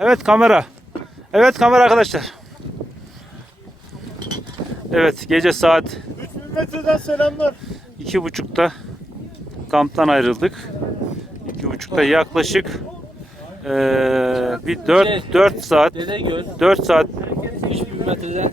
Evet kamera. Evet kamera arkadaşlar. Evet gece saat 3000 metreden selamlar. iki buçukta kamptan ayrıldık. İki buçukta yaklaşık eee, bir 4 4 saat Dedegöl 4 saat 3000 metreden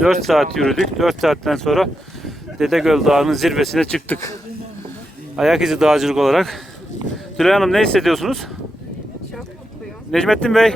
4 saat yürüdük. 4 saatten sonra Dedegöl Dağı'nın zirvesine çıktık. Ayak izi dağcılık olarak. Tülay Hanım ne hissediyorsunuz? Necmettin Bey.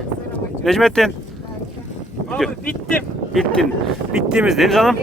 Necmettin. Abi bittim. Bittin. Bittiğimiz Deniz Hanım.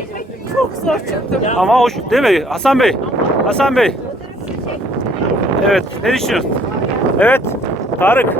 Çok zor çıktım. Ama hoş değil mi? Hasan Bey. Hasan Bey. Evet. Ne düşünüyorsun? Evet. Tarık.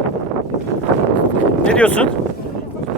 Ne diyorsun?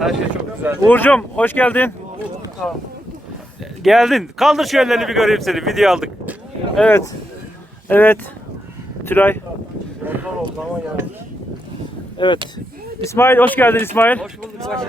Her şey çok güzel. Uğur'cum hoş geldin. Geldin. Kaldır şu ellerini bir göreyim seni. Video aldık. Evet. Evet. Tülay. Zor oldu ama geldik. Evet. İsmail hoş geldin İsmail.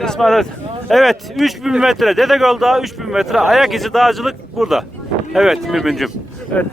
İsmail evet. Evet 3000 metre Dedegöl Dağı 3000 metre ayak izi dağcılık burada. Evet Mümincim. Evet.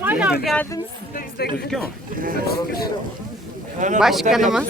Hala geldiniz siz de izleyin. Başkanımız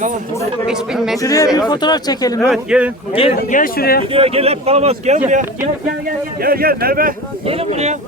3000 Şuraya bir metre. fotoğraf çekelim. Evet gelin. Gel gel şuraya. Gel gel hep kalabalık gel buraya. Gel gel gel gel. Gel gel Merve. Gelin buraya.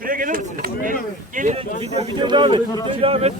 Şuraya gelir misiniz? Gelin. Video, video devam et. Video devam et.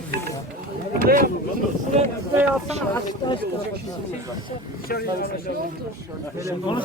Buraya. Alsana. Konuş.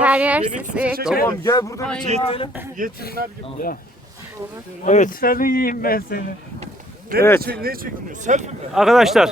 Her yer sesi. Tamam gel burada bir yetin, yetinler gibi. Evet. Seni yiyeyim ben seni. Ne, Evet. Ne, ne çekiniyor? Selfie mi? Arkadaşlar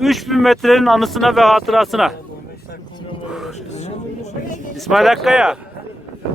3000 metrenin anısına ve hatırasına. İsmail Hakkaya.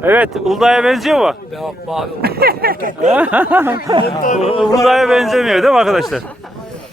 Evet, Uludağ'a benziyor mu? Yok abi. Uludağ'a benzemiyor değil mi arkadaşlar?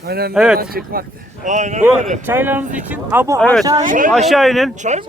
Önemli Evet. Aynen Bu- öyle. Çaylarınız için abu Evet, aşağı aşağı inin. Çay mı?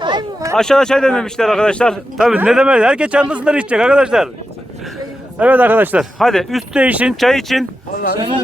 Aşağıda çay dememişler arkadaşlar. Tabii ne demez, herkes çantasından içecek arkadaşlar. Evet arkadaşlar, hadi üst değişin, çay için.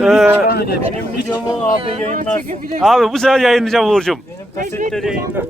Ee, Benim videomu abi yayınlarsın. abi bu sefer yayınlayacağım Uğur'cum. Benim kasetleri yayınla.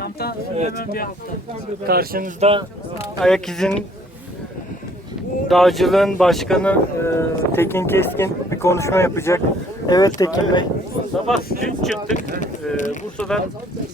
Hafta. Karşınızda ayak izin dağcılığın başkanı e, Tekin Keskin bir konuşma yapacak. Evet Tekin Bey. Sabah dün çıktık. Ee, Bursa'dan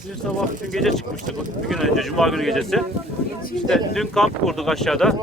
dün sabah dün gece çıkmıştık. Bir gün önce Cuma günü gecesi. İşte dün kamp kurduk aşağıda.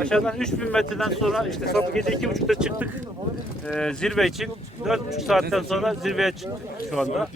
Aşağıdan 3000 metreden sonra işte sabah gece 2.30'da çıktık. Ee, zirve için 4,5 saatten sonra zirveye çıktık şu anda.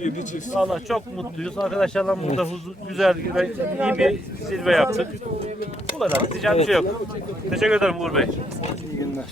Valla çok mutluyuz. Arkadaşlarla burada huzur, güzel ve iyi bir zirve yaptık. Bu kadar. Diyeceğim bir şey yok. Teşekkür ederim Uğur Bey. İyi günler.